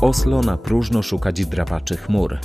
Oslo na próżno szukać drapaczy chmur.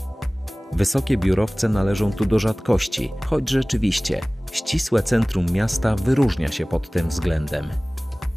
Wysokie biurowce należą tu do rzadkości, choć rzeczywiście ścisłe centrum miasta wyróżnia się pod tym względem.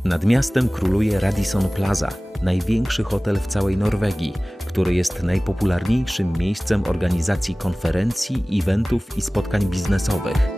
Nad miastem króluje Radisson Plaza, największy hotel w całej Norwegii, który jest najpopularniejszym miejscem organizacji konferencji, eventów i spotkań biznesowych.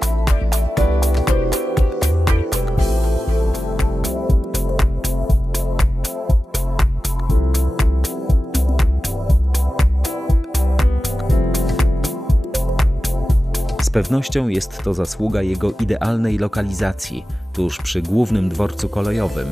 Z pewnością jest to zasługa jego idealnej lokalizacji, tuż przy głównym dworcu kolejowym,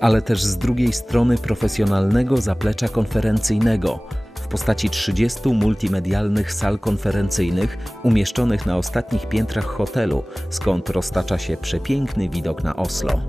ale też z drugiej strony profesjonalnego zaplecza konferencyjnego w postaci 30 multimedialnych sal konferencyjnych umieszczonych na ostatnich piętrach hotelu, skąd roztacza się przepiękny widok na Oslo.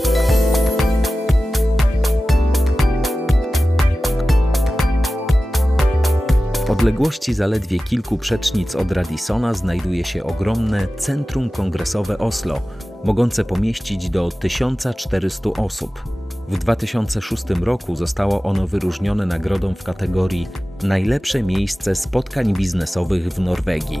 Odległości zaledwie kilku przecznic od Radissona znajduje się ogromne Centrum Kongresowe Oslo, mogące pomieścić do 1400 osób. W 2006 roku zostało ono wyróżnione nagrodą w kategorii Najlepsze miejsce spotkań biznesowych w Norwegii.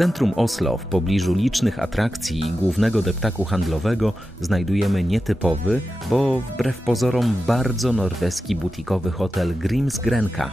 Centrum Oslo, w pobliżu licznych atrakcji i głównego deptaku handlowego, znajdujemy nietypowy, bo wbrew pozorom bardzo norweski butikowy hotel Grimsgrenka.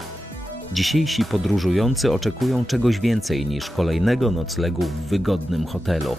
Dzisiejsi podróżujący oczekują czegoś więcej niż kolejnego noclegu w wygodnym hotelu.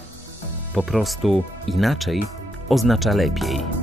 Po prostu inaczej oznacza lepiej.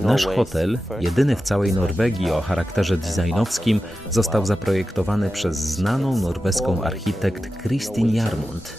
Nasz hotel, jedyny w całej Norwegii o charakterze designowskim, został zaprojektowany przez znaną norweską architekt Kristin Jarmund.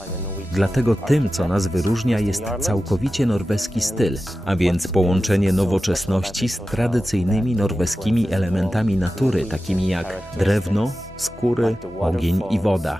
Dlatego tym, co nas wyróżnia, jest całkowicie norweski styl, a więc połączenie nowoczesności z tradycyjnymi norweskimi elementami natury, takimi jak drewno, skóry, ogień i woda.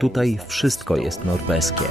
Tutaj wszystko jest norweskie.